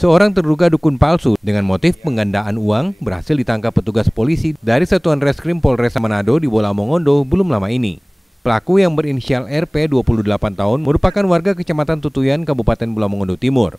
Seorang terduga dukun palsu dengan motif penggandaan uang berhasil ditangkap petugas polisi dari Satuan Reskrim Polres Manado di Bola Mongondo belum lama ini. Pelaku yang berinisial RP 28 tahun merupakan warga Kecamatan Tutuyan, Kabupaten Bola Mongondo Timur.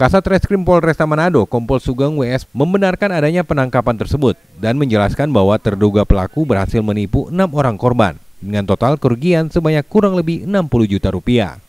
Kasat Reskrim Polresta Manado, Kompol Sugeng WS, membenarkan adanya penangkapan tersebut dan menjelaskan bahwa terduga pelaku berhasil menipu enam orang korban dengan total kerugian sebanyak kurang lebih 60 juta rupiah.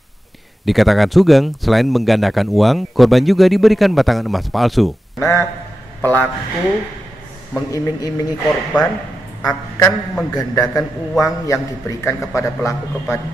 Dikatakan Sugeng, selain menggandakan uang, korban juga diberikan batangan emas palsu. Karena pelaku mengiming-imingi korban akan menggandakan uang yang diberikan kepada pelaku kepada,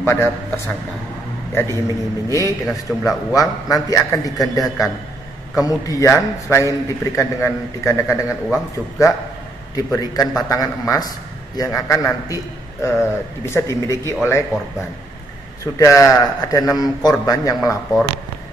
kepada tersangka. Ya diiming-imingi dengan sejumlah uang nanti akan digandakan. Kemudian selain diberikan dengan digandakan dengan uang juga diberikan batangan emas yang akan nanti e, bisa dimiliki oleh korban sudah ada enam korban yang melapor,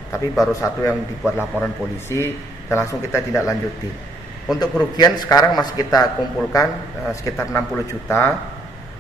tapi baru satu yang dibuat laporan polisi dan langsung kita tidak lanjuti. Untuk kerugian sekarang masih kita kumpulkan uh, sekitar 60 juta.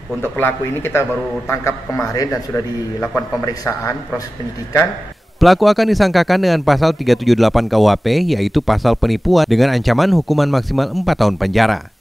Untuk pelaku ini kita baru tangkap kemarin dan sudah dilakukan pemeriksaan proses penyidikan. Pelaku akan disangkakan dengan pasal 378 KUHP yaitu pasal penipuan dengan ancaman hukuman maksimal 4 tahun penjara.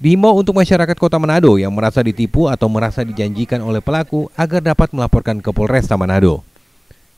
Dihimbau untuk masyarakat kota Manado yang merasa ditipu atau merasa dijanjikan oleh pelaku agar dapat melaporkan ke Polresta Manado.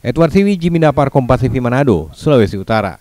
Edward Siwi, Jiminapar Kompas TV Manado, Sulawesi Utara.